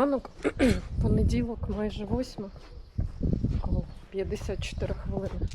ранок. Понеділок, майже восьма. 54 хвилини.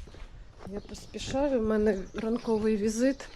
Я поспішаю. У мене ранковий візит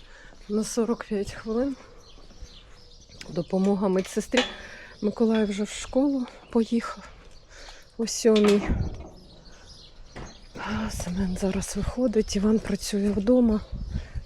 на 45 хвилин. Допомога медсестрі. Миколай вже в школу поїхав о сьомій. Семен зараз виходить, Іван працює вдома.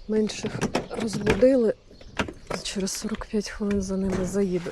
Менших розбудили. Через 45 хвилин за ними заїду,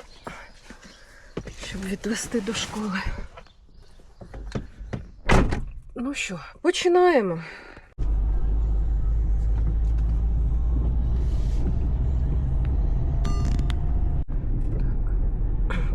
щоб відвести до школи. Ну що, починаємо.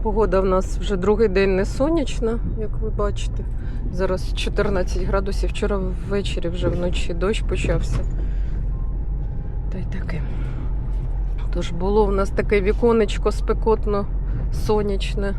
Погода в нас вже другий день не сонячна, як ви бачите. Зараз 14 градусів. Вчора ввечері вже вночі дощ почався. Та й таке. Тож було в нас таке віконечко спекотно сонячне.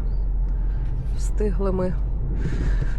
Встигли ми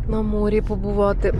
на морі побувати.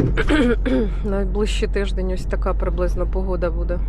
Найближчий тиждень ось така приблизно погода буде.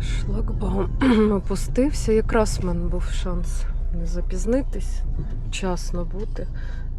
Шлагбаум опустився. Якраз в мене був шанс не запізнитись, вчасно бути.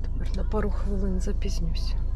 Тепер на пару хвилин запізнюся.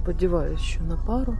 Сподіваюсь, що на пару.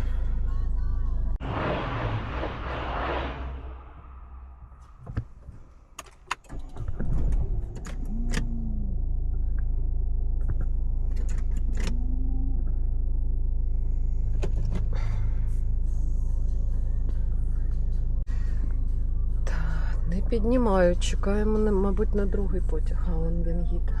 Не піднімають, чекаємо, мабуть, на другий потяг. А он він їде.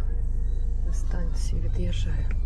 На станції від'їжджає.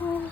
Ну.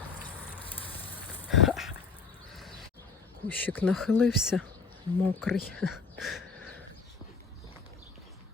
Кущик нахилився, мокрий.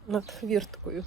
Над хвірткою.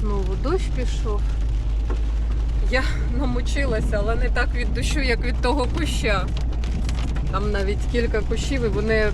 Знову дощ пішов. Я намочилася, але не так від дощу, як від того куща. Там навіть кілька кущів і вони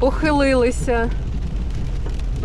похилилися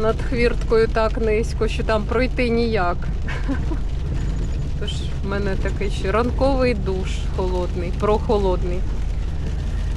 над хвірткою так низько, що там пройти ніяк. Тож в мене такий ще ранковий душ холодний, прохолодний.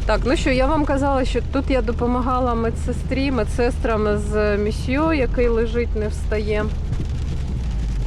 Так, ну що, я вам казала, що тут я допомагала медсестрі, медсестрам з місьо, який лежить, не встає.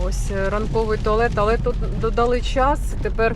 Ось е, ранковий туалет, але тут додали час. Тепер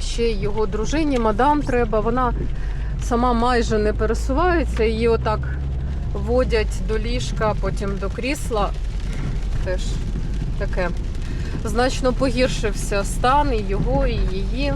ще його дружині, мадам треба. Вона сама майже не пересувається, її отак водять до ліжка, потім до крісла. Теж таке. Значно погіршився стан і його, і її.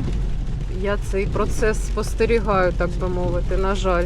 Я цей процес спостерігаю, так би мовити, на жаль.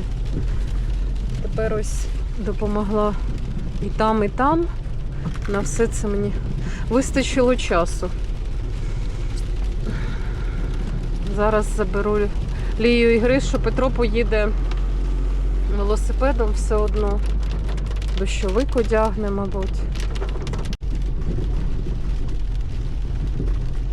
Тепер ось допомогла і там, і там. На все це мені вистачило часу. Зараз заберу Лію і Гришу. Петро поїде велосипедом все одно. Дощовик одягне, мабуть.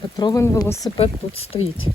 Петровин велосипед тут стоїть.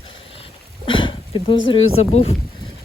Підозрюю, забув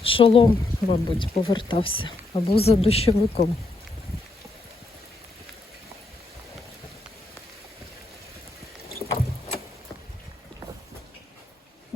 шолом, мабуть, повертався. Або за дощовиком.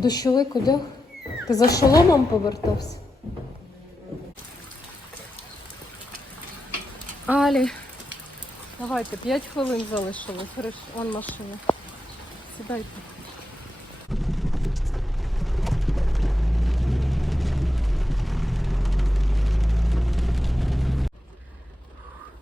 Дощовик одяг? Ти за шоломом повертався? Алі. Давайте, 5 хвилин залишилось. Вон машина. Сідайте.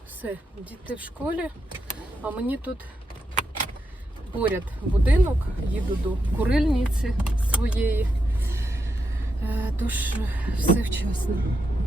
Все, діти в школі, а мені тут поряд будинок, їду до курильниці своєї. Е, Тож все вчасно.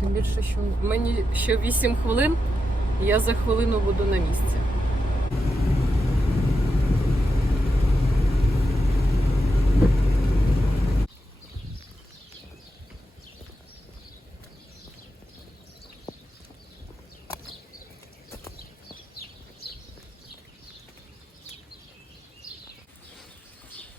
Тим більше, що мені ще 8 хвилин, я за хвилину буду на місці.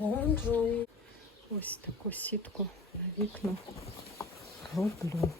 Бонжур. Ось таку сітку на вікна роблю.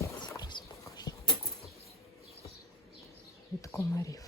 Зараз покажу. Від комарів.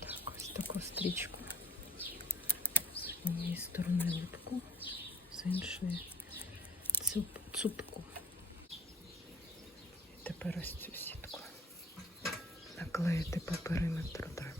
Так, ось таку стрічку. З однієї сторони липку, з іншої цуп, цупку. І тепер ось цю сітку наклеїти по периметру треба.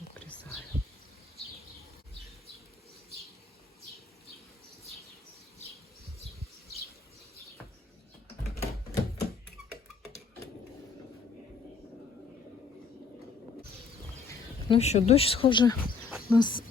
Обрізаю. Ну що, дощ схоже нас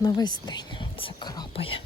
на весь день. Це крапає.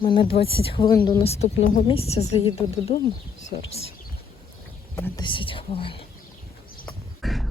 У мене 20 хвилин до наступного місця, заїду додому зараз. На 10 хвилин.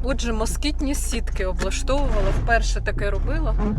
Отже, москітні сітки облаштовувала, вперше таке робила.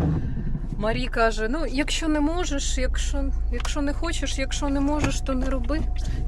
Марій каже: ну, якщо не можеш, якщо, якщо не хочеш, якщо не можеш, то не роби.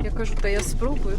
Я кажу, та я спробую.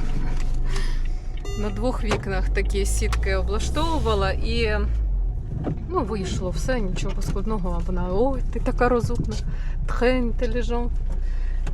На двох вікнах такі сітки облаштовувала і ну, вийшло все, нічого складного. А вона, ой, ти така розумна, très intelligent,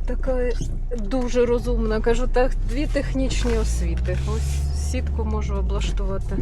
така дуже розумна. Кажу, так, дві технічні освіти. Ось сітку можу облаштувати.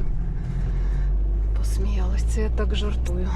Посміялась, це я так жартую.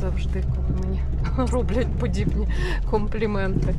Завжди, коли мені роблять подібні компліменти.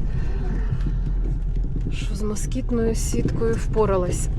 Що з москітною сіткою впоралась.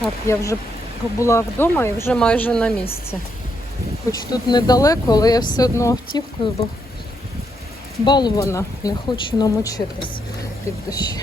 Так, я вже побула вдома і вже майже на місці. Хоч тут недалеко, але я все одно автівкою, бо балувана, не хочу намочитись під дощем.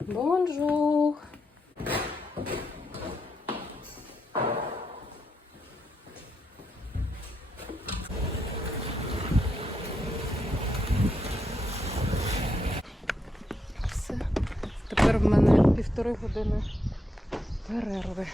Бонжур! Все. Тепер в мене півтори години перерви,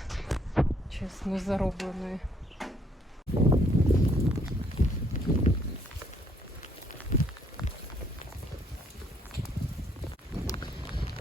чесно заробленої.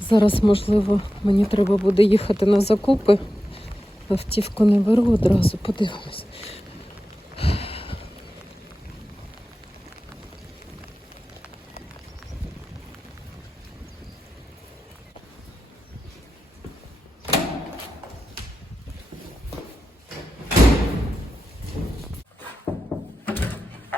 Зараз, можливо, мені треба буде їхати на закупи. Автівку не беру одразу, подивимось.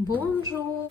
Бонжур!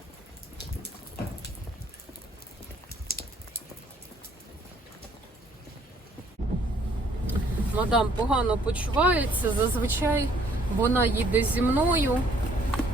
Мадам погано почувається. Зазвичай вона їде зі мною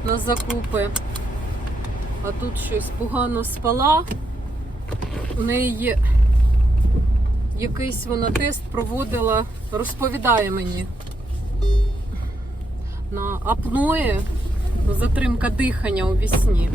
на закупи, а тут щось погано спала. У неї є якийсь вона тест проводила, розповідає мені на апноє, затримка дихання у вісні.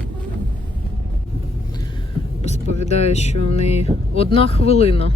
Розповідає, що в неї одна хвилина.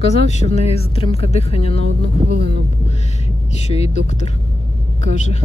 Показав, що в неї затримка дихання на одну хвилину, що їй доктор каже.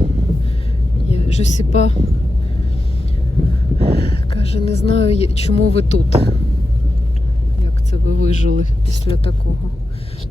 Я Жосіпа каже, не знаю, чому ви тут. Як це ви вижили після такого?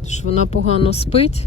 Тож вона погано спить,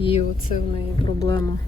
і оце в неї проблема.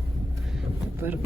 тепер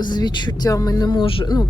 з- відчуттями не можу. Ну,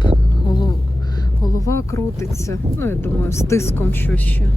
голова крутиться. Ну, я думаю, з тиском щось ще.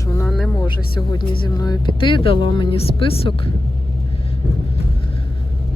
Тож вона не може сьогодні зі мною піти, дала мені список.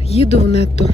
Їду в нетто.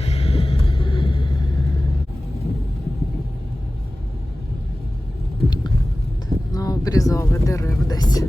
Ну, обрізали дерев десь.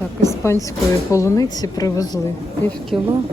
Так, іспанської полуниці привезли. Пів кіло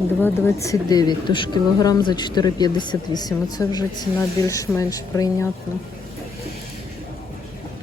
2,29, тож кілограм за 4,58. Оце вже ціна більш-менш прийнятна.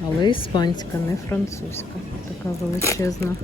Але іспанська, не французька. Така величезна.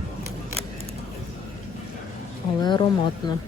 Але ароматна.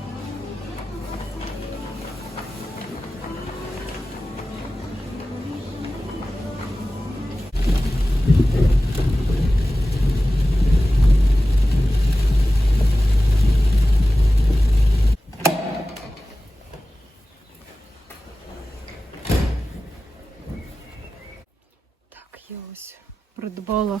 Придбала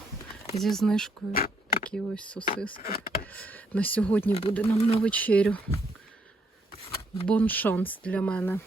зі знижкою такі ось сосиски. На сьогодні буде нам на вечерю. Бон шанс для мене.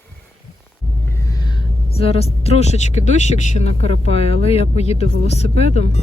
Зараз трошечки дощик ще накарапає, але я поїду велосипедом.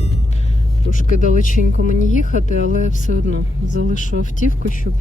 Трошки далеченько мені їхати, але все одно залишу автівку, щоб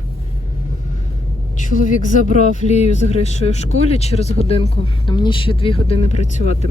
чоловік забрав Лію з Гришою в школі через годинку, а мені ще дві години працювати.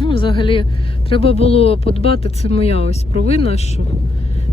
Ну, взагалі, треба було подбати, це моя ось провина, що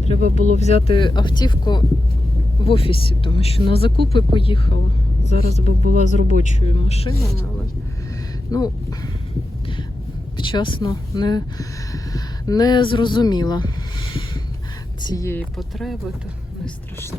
треба було взяти автівку в офісі, тому що на закупи поїхала. Зараз би була з робочою машиною, але ну, вчасно не, не зрозуміла цієї потреби, то не страшно.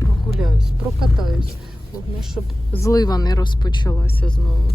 Прогуляюсь, прокатаюсь. Головне, щоб злива не розпочалася знову.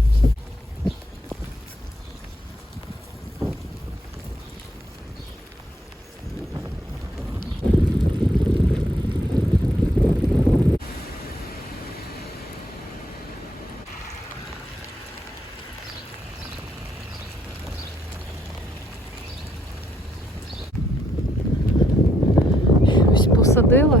Щось посадила.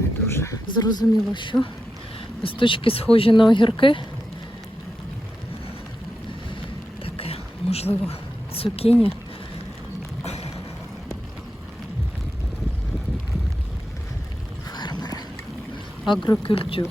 Не дуже зрозуміло, що. Листочки схожі на огірки. Таке, можливо, цукіні. Фермери. Агрокультур.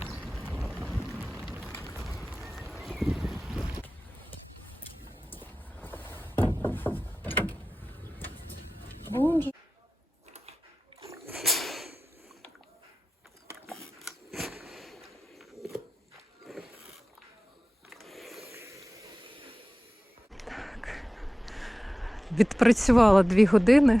Відпрацювала дві години,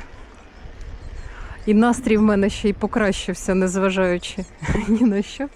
і настрій в мене ще й покращився, незважаючи ні на що,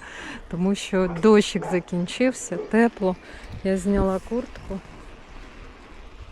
тому що дощик закінчився, тепло. Я зняла куртку,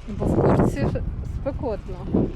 бо в куртці спекотно.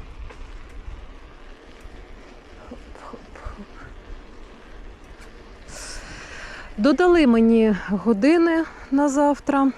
Додали мені години на завтра.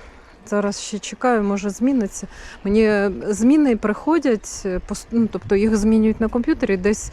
Зараз ще чекаю, може зміниться. Мені зміни приходять, е, ну, тобто їх змінюють на комп'ютері десь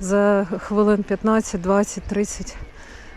за хвилин 15, 20, 30.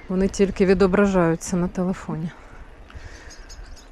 Вони тільки відображаються на телефоні.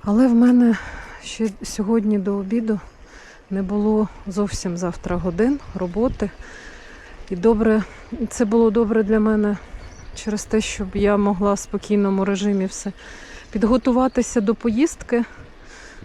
Але в мене ще сьогодні до обіду не було зовсім завтра годин роботи. І добре, це було добре для мене через те, щоб я могла в спокійному режимі все підготуватися до поїздки,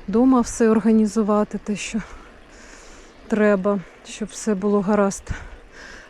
дома все організувати, те, що треба, щоб все було гаразд.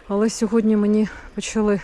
Але сьогодні мені почали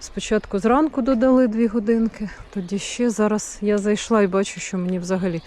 спочатку зранку додали дві годинки, тоді ще зараз я зайшла і бачу, що мені взагалі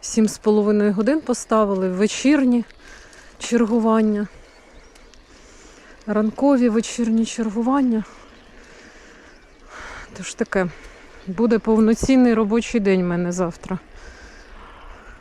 сім з половиною годин поставили вечірні чергування ранкові вечірні чергування. Тож таке, буде повноцінний робочий день в мене завтра.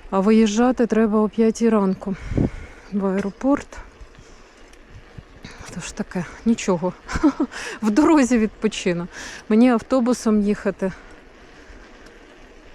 А виїжджати треба о 5 ранку в аеропорт. Тож таке, нічого. В дорозі відпочину. Мені автобусом їхати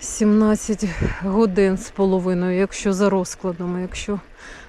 17 годин з половиною, якщо за розкладом, а якщо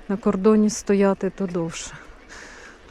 на кордоні стояти, то довше.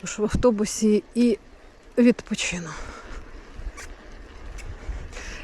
Тож в автобусі і відпочину.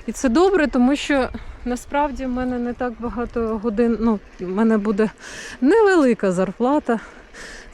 І це добре, тому що насправді в мене не так багато годин. Ну, в мене буде невелика зарплата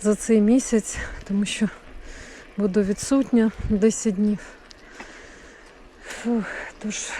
за цей місяць, тому що буду відсутня 10 днів. Фух, тож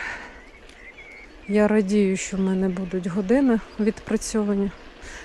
я радію, що в мене будуть години відпрацьовані.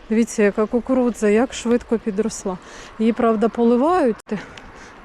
Дивіться, яка кукурудза, як швидко підросла. Її, правда, поливають,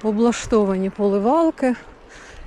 облаштовані поливалки.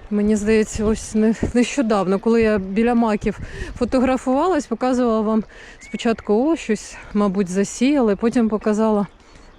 Мені здається, ось нещодавно, коли я біля маків фотографувалась, показувала вам спочатку о, щось, мабуть, засіяли, потім показала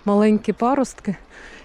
маленькі паростки,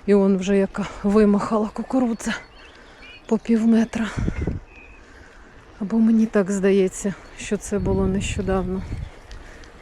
і он вже яка вимахала кукурудза по пів метра. Або мені так здається, що це було нещодавно.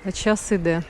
А час іде.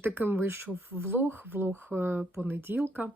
Таким вийшов влог, влог е, понеділка.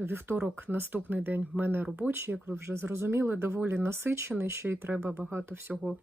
Вівторок, наступний день в мене робочий, як ви вже зрозуміли, доволі насичений, ще й треба багато всього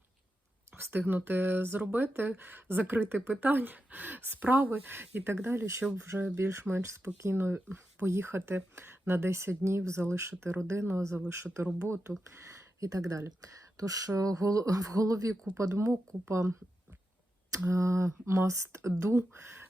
встигнути зробити, закрити питання, справи і так далі, щоб вже більш-менш спокійно поїхати на 10 днів, залишити родину, залишити роботу і так далі. Тож е, в голові купа думок, купа е, must do,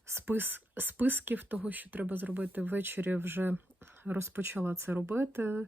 спис, списків того, що треба зробити. Ввечері вже розпочала це робити.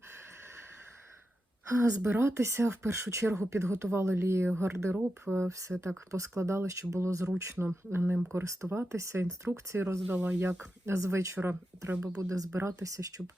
Збиратися в першу чергу підготували лі гардероб, е, все так поскладали, щоб було зручно ним користуватися. Інструкції роздала, як з вечора треба буде збиратися, щоб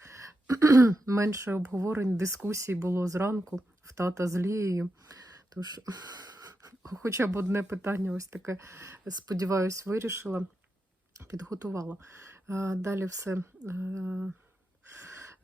менше обговорень, дискусій було зранку в тата з Лією. Тож, хоча б одне питання, ось таке, сподіваюсь, вирішила, підготувала. Е, Далі все. е,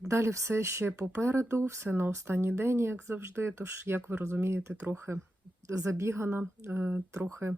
Далі все ще попереду, все на останній день, як завжди. Тож, як ви розумієте, трохи забігана, е, трохи,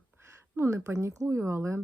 ну, не панікую, але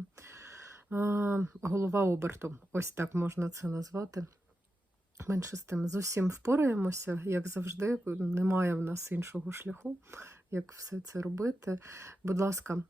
голова обертом. Ось так можна це назвати. Менше з тим, з усім впораємося, як завжди, немає в нас іншого шляху, як все це робити. Будь ласка,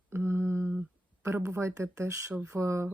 перебувайте теж в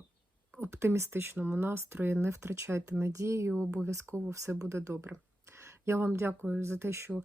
оптимістичному настрої, не втрачайте надію, обов'язково все буде добре. Я вам дякую за те, що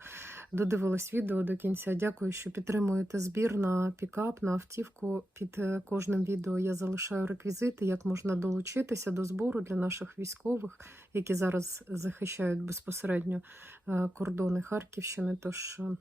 додивились відео до кінця. Дякую, що підтримуєте збір на пікап, на автівку. Під е, кожним відео я залишаю реквізити, як можна долучитися до збору для наших військових, які зараз захищають безпосередньо е, кордони Харківщини. Тож, е,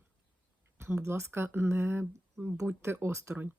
будь ласка, не будьте осторонь.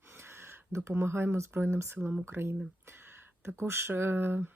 Допомагаємо Збройним силам України. Також е,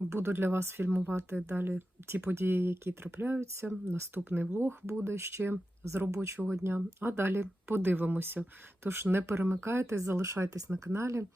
буду для вас фільмувати далі ті події, які трапляються. Наступний влог буде ще з робочого дня. А далі подивимося. Тож не перемикайтесь, залишайтесь на каналі.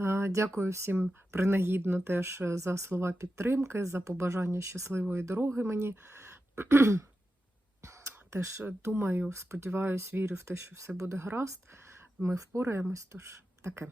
Е, Дякую всім принагідно теж за слова підтримки, за побажання щасливої дороги мені. Теж думаю, сподіваюсь, вірю в те, що все буде гаразд. Ми впораємось, тож таке.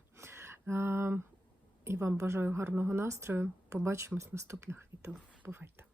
І вам бажаю гарного настрою. Побачимось в наступних відео. Бувайте!